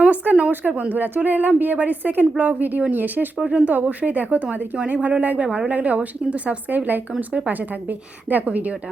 নমস্কার নমস্কার বন্ধুরা। চলে এলাম বিয়েবাড়ির সেকেন্ড ব্লগ ভিডিও নিয়ে। শেষ পর্যন্ত অবশ্যই দেখো, তোমাদেরকে অনেক ভালো লাগবে। ভালো লাগলে অবশ্যই কিন্তু সাবস্ক্রাইব লাইক কমেন্টস করে পাশে থাকবে। দেখো ভিডিওটা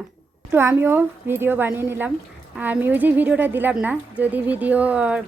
তো আমিও ভিডিও বানিয়ে নিলাম। আর মিউজিক ভিডিওটা দিলাম না, যদি ভিডিও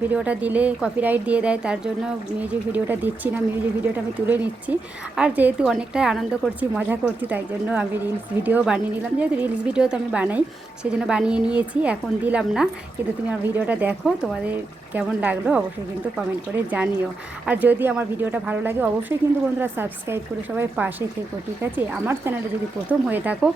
ভিডিওটা দিলে কপিরাইট দিয়ে দেয়, তার জন্য মিউজিক ভিডিওটা দিচ্ছি না মিউজিক ভিডিওটা আমি তুলে নিচ্ছি। আর যেহেতু অনেকটাই আনন্দ করছি, মজা করছি, তাই জন্য আমি রিলস ভিডিও বানিয়ে নিলাম। যেহেতু রিলস ভিডিও তো আমি বানাই সেই জন্য বানিয়ে নিয়েছি, এখন দিলাম না। কিন্তু তুমি আমার ভিডিওটা দেখো, তোমাদের কেমন লাগল অবশ্যই কিন্তু কমেন্ট করে জানিও। আর যদি আমার ভিডিওটা ভালো লাগে, অবশ্যই কিন্তু বন্ধুরা সাবস্ক্রাইব করে সবাই পাশে থেকো, ঠিক আছে? আমার চ্যানেলে যদি প্রথম হয়ে থাকো,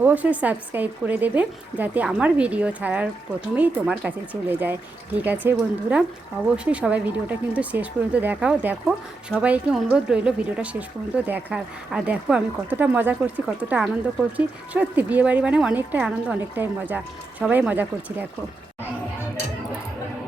অবশ্যই সাবস্ক্রাইব করে দেবে, যাতে আমার ভিডিও ছাড়ার প্রথমেই তোমার কাছে চলে যায়, ঠিক আছে বন্ধুরা? অবশ্যই সবাই ভিডিওটা কিন্তু শেষ পর্যন্ত দেখাও। দেখো, সবাইকে অনুরোধ রইল ভিডিওটা শেষ পর্যন্ত দেখার। আর দেখো, আমি কতটা মজা করছি, কতটা আনন্দ করছি। সত্যি বিয়েবাড়ি মানে অনেকটাই আনন্দ, অনেকটাই মজা। সবাই মজা করছি, দেখো।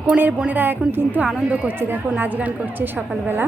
কনের বোনেরা এখন কিন্তু আনন্দ করছে। দেখো নাচ গান করছে সকালবেলা।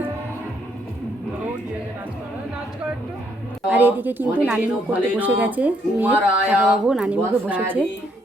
আর এদিকে কিন্তু নানিমুখ করতে বসে গেছে মেয়ের বাবু নানিমুখে বসেছে।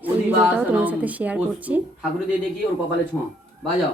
ভিডিওটাও তোমার সাথে শেয়ার করছি। ঠাকুর দিয়ে দেখি ওর কপালে ছোঁয়া। বাজাও।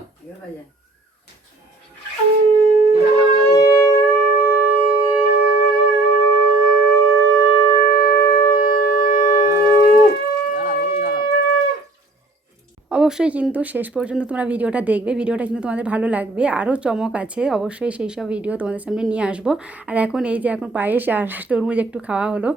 অবশ্যই কিন্তু শেষ পর্যন্ত তোমরা ভিডিওটা দেখবে, ভিডিওটা কিন্তু তোমাদের ভালো লাগবে। আরও চমক আছে, অবশ্যই সেই সব ভিডিও তোমাদের সামনে নিয়ে আসব। আর এখন এই যে এখন পায়েস আর তরমুজ একটু খাওয়া হলো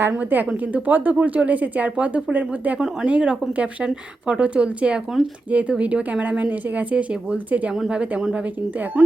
তার মধ্যে এখন কিন্তু পদ্ম ফুল চলে এসেছে। আর পদ্ম ফুলের মধ্যে এখন অনেক রকম ক্যাপশন ফটো চলছে এখন। যেহেতু ভিডিও ক্যামেরাম্যান এসে গেছে, সে বলছে যেমনভাবে তেমনভাবে কিন্তু এখন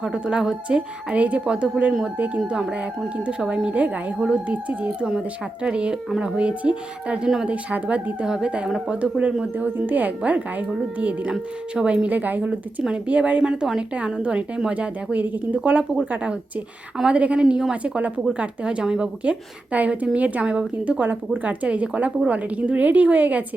ফটো তোলা হচ্ছে। আর এই যে পদ্ম ফুলের মধ্যে কিন্তু আমরা এখন কিন্তু সবাই মিলে গায়ে হলুদ দিচ্ছি, যেহেতু আমাদের সাতটা রে আমরা হয়েছি, তার জন্য আমাদের সাতবার দিতে হবে, তাই আমরা পদ্ম ফুলের মধ্যেও কিন্তু একবার গায়ে হলুদ দিয়ে দিলাম। সবাই মিলে গায়ে হলুদ দিচ্ছি মানে বিয়ে বাড়ি মানে তো অনেকটাই আনন্দ, অনেকটাই মজা। দেখো এদিকে কিন্তু কলা পুকুর কাটা হচ্ছে। আমাদের এখানে নিয়ম আছে কলা পুকুর কাটতে হয় জামাইবাবুকে, তাই হচ্ছে মেয়ের জামাইবাবু কিন্তু কলা পুকুর কাটছে, আর এই যে কলা পুকুর অলরেডি কিন্তু রেডি হয়ে গেছে,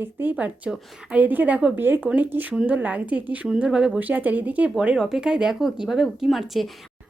দেখতেই পাচ্ছো আর এদিকে দেখো বিয়ের কোণে কি সুন্দর লাগছে, কি সুন্দরভাবে বসে আছে, আর এদিকে বরের অপেক্ষায় দেখো কীভাবে মারছে?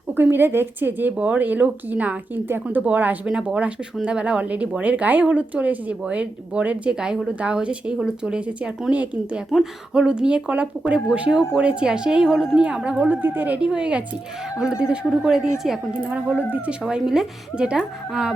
ওকে মিলে দেখছে যে বর এলো কি না, কিন্তু এখন তো বর আসবে না। বর আসবে সন্ধ্যাবেলা অলরেডি বরের গায়ে হলুদ চলে এসেছে। বরের বরের যে গায়ে হলুদ দেওয়া হয়েছে সেই হলুদ চলে এসেছে। আর কোনে কিন্তু এখন হলুদ নিয়ে কলা পুকুরে বসেও পড়েছি। আর সেই হলুদ নিয়ে আমরা হলুদ দিতে রেডি হয়ে গেছি। হলুদ দিতে শুরু করে দিয়েছি। এখন কিন্তু আমরা হলুদ দিচ্ছি সবাই মিলে, যেটা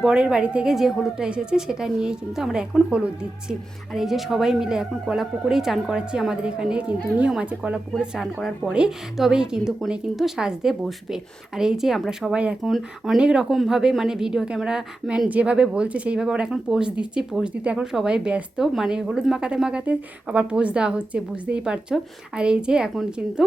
বরের বাড়ি থেকে যে হলুদটা এসেছে সেটা নিয়েই কিন্তু আমরা এখন হলুদ দিচ্ছি। আর এই যে সবাই মিলে এখন কলা পুকুরেই চান করাচ্ছি আমাদের এখানে। কিন্তু নিয়ম আছে কলা পুকুরে স্নান করার পরে তবেই কিন্তু কোণে কিন্তু সাজতে বসবে। আর এই যে আমরা সবাই এখন অনেক রকমভাবে মানে ভিডিও ক্যামেরাম্যান যেভাবে বলছে, সেইভাবে আমরা এখন পোজ দিচ্ছি। পোজ দিতে এখন সবাই ব্যস্ত। মানে হলুদ মাখাতে মাখাতে আবার পোজ দেওয়া হচ্ছে, বুঝতেই পারছ? আর এই যে এখন কিন্তু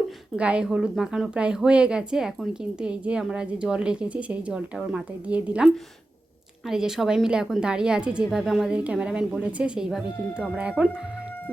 গায়ে হলুদ মাখানো প্রায় হয়ে গেছে। এখন কিন্তু এই যে আমরা যে জল রেখেছি, সেই জলটা ওর মাথায় দিয়ে দিলাম। আর এই যে সবাই মিলে এখন দাঁড়িয়ে আছি। যেভাবে আমাদের ক্যামেরাম্যান বলেছে, সেইভাবে কিন্তু আমরা এখন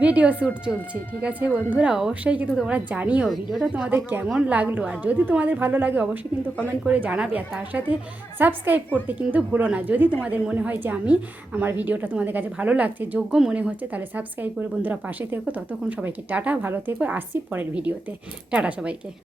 ভিডিও শ্যুট চলছে, ঠিক আছে? বন্ধুরা, অবশ্যই কিন্তু তোমরা জানিও ভিডিওটা তোমাদের কেমন লাগল। আর যদি তোমাদের ভালো লাগে, অবশ্যই কিন্তু কমেন্ট করে জানাবে। আর তার সাথে সাবস্ক্রাইব করতে কিন্তু ভুলো না। যদি তোমাদের মনে হয় যে আমি আমার ভিডিওটা তোমাদের কাছে ভালো লাগছে, যোগ্য মনে হচ্ছে, তাহলে সাবস্ক্রাইব করে বন্ধুরা পাশে থেকো। ততক্ষণ সবাইকে টাটা, ভালো থেকো। আসছি পরের ভিডিওতে। টাটা সবাইকে।